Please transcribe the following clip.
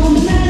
moment.